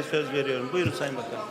üzere söz veriyorum. Buyurun Sayın Bakan.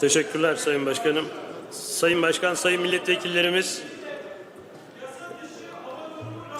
Teşekkürler Sayın Başkanım. Sayın Başkan, Sayın Milletvekillerimiz.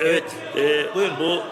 Evet, e, Buyurun. bu,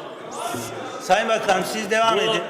Sayın Bakan siz devam edin.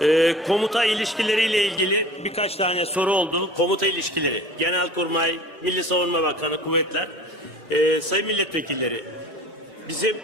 e, komuta ilişkileriyle ilgili birkaç tane soru oldu. Komuta ilişkileri, Genelkurmay, Milli Savunma Bakanı, kuvvetler. E, sayın Milletvekilleri, bizim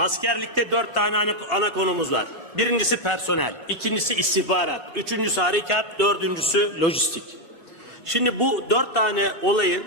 askerlikte dört tane ana, ana konumuz var. Birincisi personel, ikincisi istihbarat, üçüncüsü harekat, dördüncüsü lojistik. Şimdi bu dört tane olayın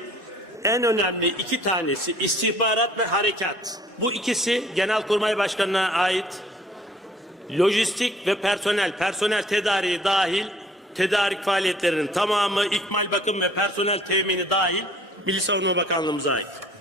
en önemli iki tanesi istihbarat ve harekat. Bu ikisi Genelkurmay Başkanı'na ait lojistik ve personel, personel tedariği dahil tedarik faaliyetlerinin tamamı, ikmal bakım ve personel temini dahil Milli Savunma Bakanlığımıza ait.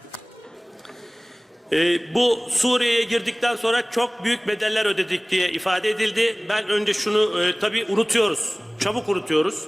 Ee, bu Suriye'ye girdikten sonra çok büyük bedeller ödedik diye ifade edildi. Ben önce şunu e, tabii unutuyoruz, çabuk unutuyoruz.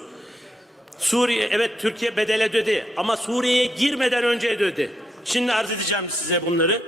Suriye evet Türkiye bedel ödedi ama Suriye'ye girmeden önce ödedi. Şimdi arz edeceğim size bunları.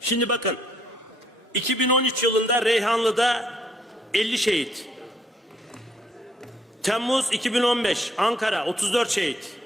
Şimdi bakın 2013 yılında Reyhanlı'da 50 şehit. Temmuz 2015 Ankara 34 şehit.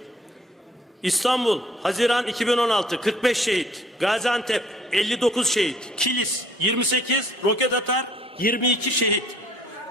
İstanbul Haziran 2016 45 şehit. Gaziantep 59 şehit. Kilis 28, Roket Atar 22 şehit.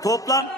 Toplam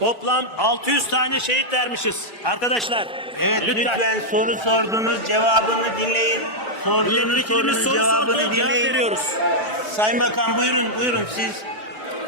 Toplam 600 tane şehit vermişiz. Arkadaşlar Evet lütfen. lütfen, soru sordunuz cevabını dinleyin. Sorunun soru cevabını dinleyin. veriyoruz. Sayın Bakan buyurun buyurun siz.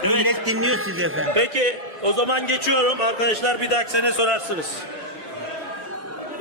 Millet dinliyor sizi efendim. Peki o zaman geçiyorum arkadaşlar bir dahaki sene sorarsınız.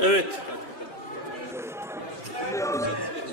Evet.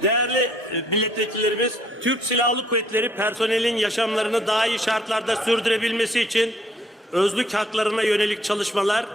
Değerli e, milletvekillerimiz, Türk Silahlı Kuvvetleri personelin yaşamlarını daha iyi şartlarda sürdürebilmesi için özlük haklarına yönelik çalışmalar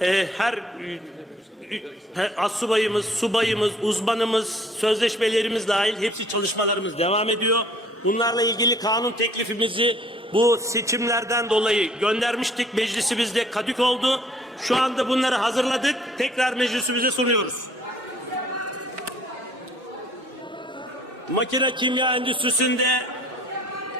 e, her e, e, assubayımız, subayımız, uzmanımız, sözleşmelerimiz dahil hepsi çalışmalarımız devam ediyor. Bunlarla ilgili kanun teklifimizi bu seçimlerden dolayı göndermiştik. Meclisimizde kadük oldu. Şu anda bunları hazırladık. Tekrar meclisimize sunuyoruz. Makine kimya endüstrisinde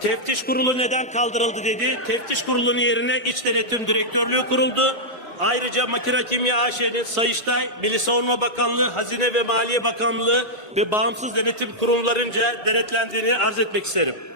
teftiş kurulu neden kaldırıldı dedi. Teftiş kurulunun yerine iç denetim direktörlüğü kuruldu. Ayrıca Makine Kimya AŞ'nin Sayıştay, Milli Savunma Bakanlığı, Hazine ve Maliye Bakanlığı ve bağımsız denetim kurumlarınca denetlendiğini arz etmek isterim.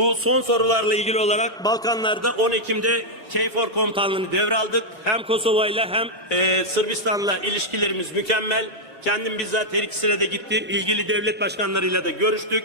Bu son sorularla ilgili olarak Balkanlarda 10 Ekim'de KFOR komutanlığını devraldık. Hem Kosova ile hem e, Sırbistan'la ilişkilerimiz mükemmel. Kendim bizzat her ikisine de gittim. İlgili devlet başkanlarıyla da görüştük.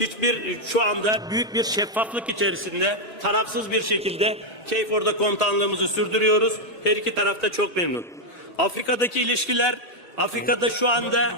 Hiçbir e, şu anda büyük bir şeffaflık içerisinde tarafsız bir şekilde KFOR'da komutanlığımızı sürdürüyoruz. Her iki tarafta çok memnun. Afrika'daki ilişkiler Afrika'da şu anda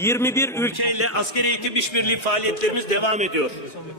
21 ülkeyle askeri eğitim işbirliği faaliyetlerimiz devam ediyor.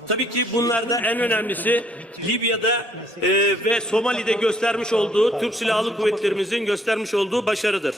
Tabii ki bunlarda en önemlisi Libya'da e, ve Somali'de göstermiş olduğu Türk Silahlı Kuvvetlerimizin göstermiş olduğu başarıdır.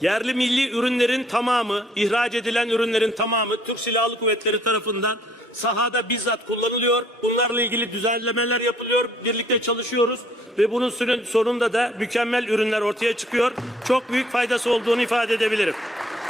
Yerli milli ürünlerin tamamı, ihraç edilen ürünlerin tamamı Türk Silahlı Kuvvetleri tarafından sahada bizzat kullanılıyor. Bunlarla ilgili düzenlemeler yapılıyor. Birlikte çalışıyoruz ve bunun sonunda da mükemmel ürünler ortaya çıkıyor. Çok büyük faydası olduğunu ifade edebilirim.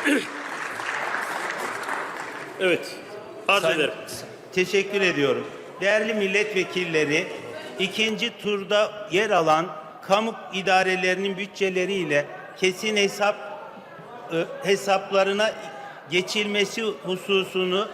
evet. Arz Sayın- ederim. Teşekkür ediyorum. Değerli milletvekilleri, ikinci turda yer alan kamu idarelerinin bütçeleriyle kesin hesap e, hesaplarına geçilmesi hususunu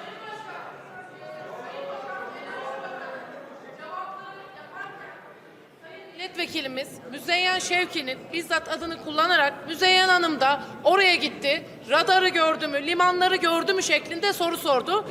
Milletvekilimiz Müzeyyen Şevki'nin bizzat adını kullanarak Müzeyyen Hanım da oraya gitti. Radarı gördü mü, limanları gördü mü şeklinde soru sordu.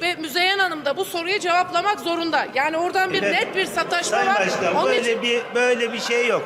Ve Müzeyyen Hanım da bu soruya cevaplamak zorunda. Yani oradan bir Evet. net bir sataşma Sayın var. Başkan Onun böyle için- bir böyle bir şey yok.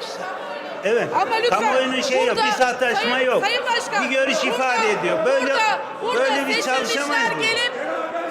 Evet. Ama lütfen Kamuoyunun şey yok, burada- bir sataşma Sayın- yok. Sayın Başkan, bir görüş burada- ifade ediyor. Böyle burada, burada böyle bir seçilmişler çalışamayız. gelip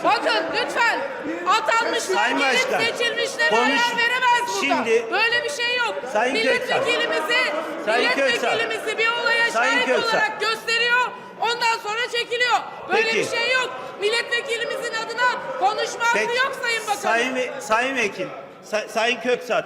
bakın lütfen atanmışlar Sayın gelip Başkan, seçilmişlere konuş- veremez burada. Şimdi- Böyle bir şey yok. Sayın milletvekilimizi Sayın Köksal. milletvekilimizi bir olaya Sayın şahit Köksal. olarak gösteriyor. Ondan sonra çekiliyor. Böyle Peki. bir şey yok. Milletvekilimizin adına konuşma hakkı Peki, yok Sayın Bakanım. Sayın, Sayın Vekil, Say- Sayın Köksat,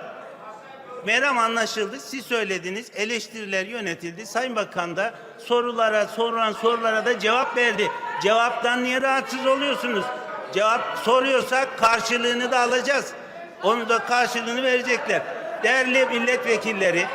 Meram anlaşıldı. Siz söylediniz, eleştiriler yönetildi. Sayın Bakan da sorulara, sorulan sorulara da cevap verdi. Cevaptan niye rahatsız oluyorsunuz? Cevap soruyorsak karşılığını da alacağız. Onu da karşılığını verecekler. Değerli milletvekilleri,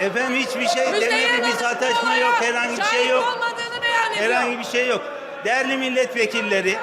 Efendim hiçbir şey Müzeyyen demedi. Bir sataşma yok, herhangi bir şey yok. Herhangi bir şey yok. Değerli milletvekilleri,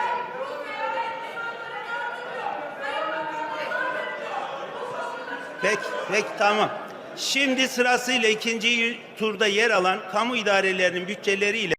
Peki, peki tamam. Şimdi sırasıyla ikinci turda yer alan kamu idarelerinin bütçeleriyle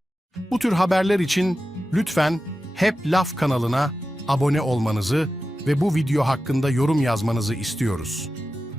Bu tür haberler için lütfen Hep Laf kanalına abone olmanızı ve bu video hakkında yorum yazmanızı istiyoruz.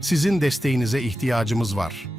Sizin desteğinize ihtiyacımız var.